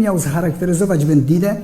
miał zacharakteryzować wędlinę,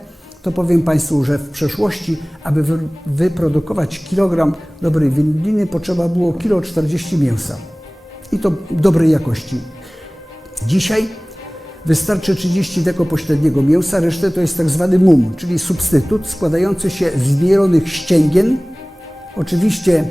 to powiem Państwu, że w przeszłości, aby wy, wyprodukować kilogram dobrej wędliny, potrzeba było kilo 40 mięsa. I to dobrej jakości. Dzisiaj wystarczy 30 deko pośredniego mięsa, resztę to jest tak zwany mum, czyli substytut składający się z mielonych ścięgien, oczywiście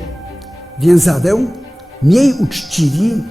więzadeł. Mniej uczciwi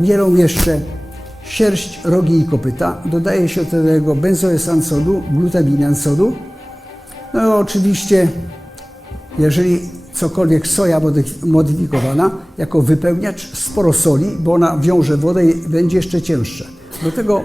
mielą jeszcze sierść, rogi i kopyta. Dodaje się do tego benzoesan sodu, glutaminę sodu. No i oczywiście, jeżeli cokolwiek soja modyf- modyfikowana, jako wypełniacz sporo soli, bo ona wiąże wodę i będzie jeszcze cięższa. Do tego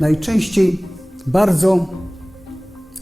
najczęściej bardzo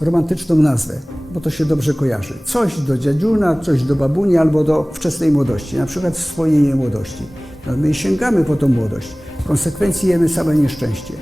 romantyczną nazwę, bo to się dobrze kojarzy. Coś do dziadziuna, coś do babuni albo do wczesnej młodości, na przykład wspomnienie młodości. No my sięgamy po tą młodość. W konsekwencji jemy same nieszczęście.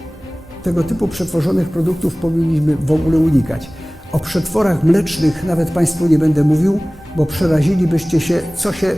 Tego typu przetworzonych produktów powinniśmy w ogóle unikać. O przetworach mlecznych nawet Państwu nie będę mówił, bo przerazilibyście się, co się y,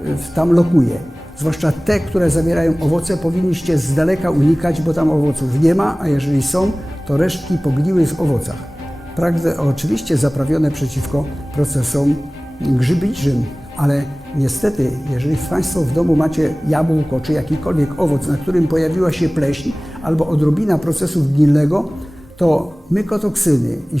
tam lokuje. Zwłaszcza te, które zawierają owoce, powinniście z daleka unikać, bo tam owoców nie ma, a jeżeli są, to resztki pogniłych owocach. Pragnę oczywiście zaprawione przeciwko procesom grzybiczym, ale niestety, jeżeli Państwo w domu macie jabłko czy jakikolwiek owoc, na którym pojawiła się pleśń albo odrobina procesu gnilnego, to mykotoksyny i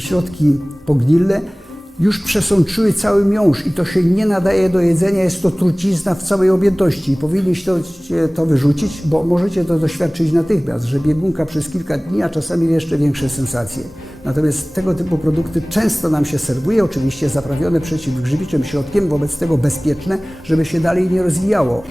środki pognilne już przesączyły cały miąższ i to się nie nadaje do jedzenia, jest to trucizna w całej objętości i powinniście to wyrzucić, bo możecie to doświadczyć natychmiast, że biegunka przez kilka dni, a czasami jeszcze większe sensacje. Natomiast tego typu produkty często nam się serwuje, oczywiście zaprawione przeciwgrzybiczym środkiem, wobec tego bezpieczne, żeby się dalej nie rozwijało.